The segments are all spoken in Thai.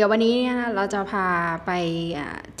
ดี๋ยววันนี้เนี่ยเราจะพาไป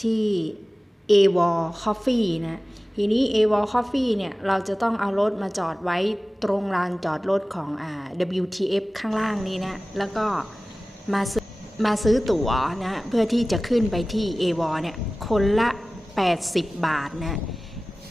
ที่ a w a l Coffee นะทีนี้ a w a l Coffee เนี่ยเราจะต้องเอารถมาจอดไว้ตรงลานจอดรถของอ่า WTF ข้างล่างนี้นะ แล้วก็มาซื้อมาซื้อตั๋วนะเพื่อที่จะขึ้นไปที่ a w a l เนี่ยคนละ 80 บาทนะ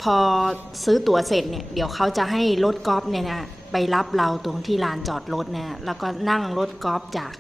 พอซื้อตั๋วเสร็จเนี่ยเดี๋ยวเขาจะให้รถกอล์ฟเนี่ยนะไปรับเราตรงที่ลานจอดรถนะแล้วก็นั่งรถกอล์ฟจาก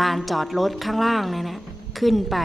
ลานจอดรถข้างล่างเนี่ยนะขึ้นไป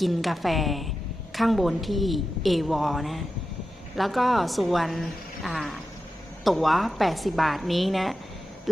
กินกาแฟข้างบนที่เอวอนะแล้วก็ส่วนตั๋ว 80 บาทนี้นะ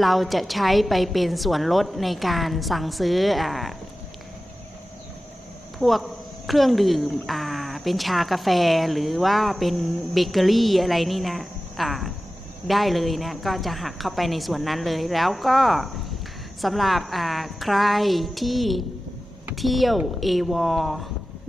เราจะใช้ไปเป็นส่วนลดในการสั่งซื้ออพวกเครื่องดื่มเป็นชากาแฟหรือว่าเป็นเบเกอรี่อะไรนี่นะได้เลยนะก็จะหักเข้าไปในส่วนนั้นเลยแล้วก็ สำหรับใครที่เที่ยวเอวอ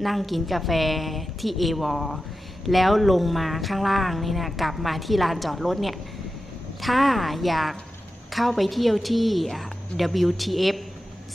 นั่งกินกาแฟที่เอวอแล้วลงมาข้างล่างนี่นะกลับมาที่ลานจอดรถเนี่ย ถ้าอยากเข้าไปเที่ยวที่ WTF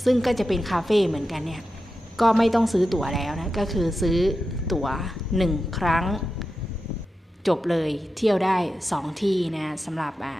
ซึ่งก็จะเป็นคาเฟ่เหมือนกันเนี่ย ก็ไม่ต้องซื้อตั๋วแล้วนะ ก็คือซื้อตั๋วหนึ่งครั้ง จบเลยเที่ยวได้สองที่นะสำหรับอ่า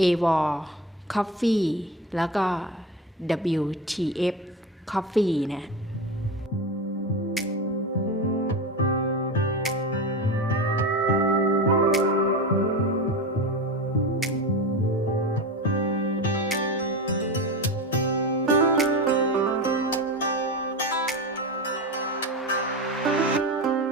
a w a l Coffee แล้วก็ WTF Coffee นะ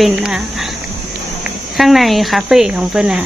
เป็นอะข้างในคาเฟ่ของเพื่นอะ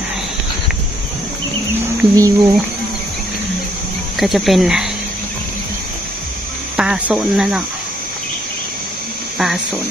วิวก็จะเป็นปลาสนนะเนาะปลาสน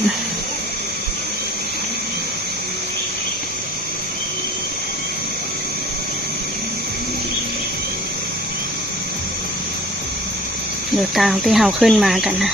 เดี๋ยวตางที่เราขึ้นมากันนะ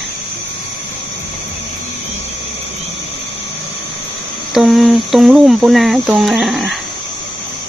ตรงรงลุ่มปุนะตรงอ่า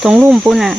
ตรงลุ่มปุนะ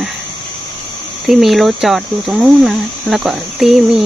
ที่มีรถจอดอยู่ตรงนู้นนะแล้วก็ที่มี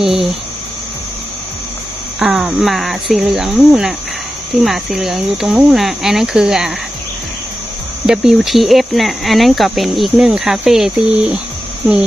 อ่าหมาสีเหลืองนู่นนะที่หมาสีเหลืองอยู่ตรงนู้นนะอันนั้นคืออ่า WTF นะอันนั้นก็เป็นอีกหนึ่งคาเฟ่ที่มี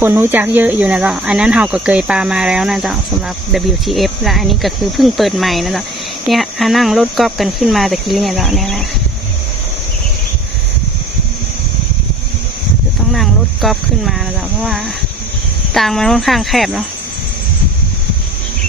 คนรู้จักเยอะอยู่นะจ๊ะอันนั้นเราก็เคยปามาแล้วนะจ๊ะสำหรับ WTF และอันนี้ก็คือเพิ่งเปิดใหม่นะจ๊ะเนี่ยนั่งรถกอล์ฟกันขึ้นมาตะกี้เนี่ยจ๊ะเนี่ยนะต้องนั่งรถ กอล์ฟขึ้นมานะจ๊ะเพราะว่าทางมันค่อนข้างแคบเนาะ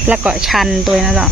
แล้วก็ชันตัวนะจ๊ะ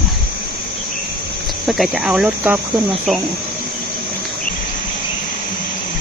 เพื่อจะเอารถกอล์ฟขึ้นมาส่ง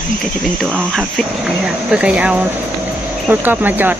นี่ก็จะเป็นตัวเอาคาเฟ่นะคะเพื่อจะเอารถกอล์ฟมาจอด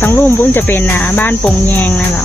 ทั้งรูมบุ้นจะเป็นอ่าบ้านปงแยงนะหร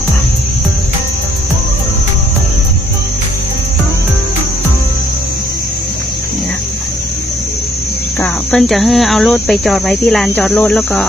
ก็เพิ่นจะให้เอารถไปจอดไว้ที่ลานจอดรถแล้วก็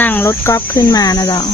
นั่งรถกอล์ฟขึ้นมานะดอก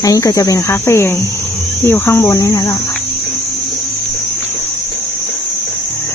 อันนี้ก็จะเป็นคาเฟ่ที่อยู่ข้างบนนี่นะดอก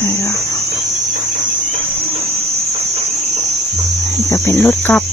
นี่หรอกนี่ก็เป็นรถกอล์ฟ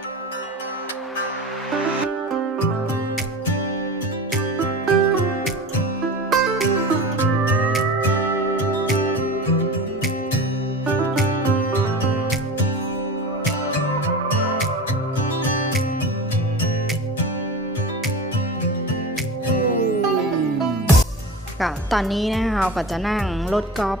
ตอนนี้นะคะเราก็จะนั่งรถกอล์ฟ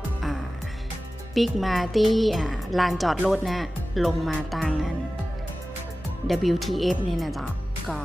ปิกมาที่ลานจอดรถนะ ลงมาตางอัน WTF เนี่ยนะจ๊ะก็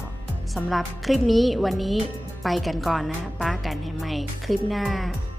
สำหรับคลิปนี้วันนี้ไปกันก่อนนะ ป้ากันให้ใหม่ คลิปหน้า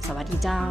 สวัสดีเจ้า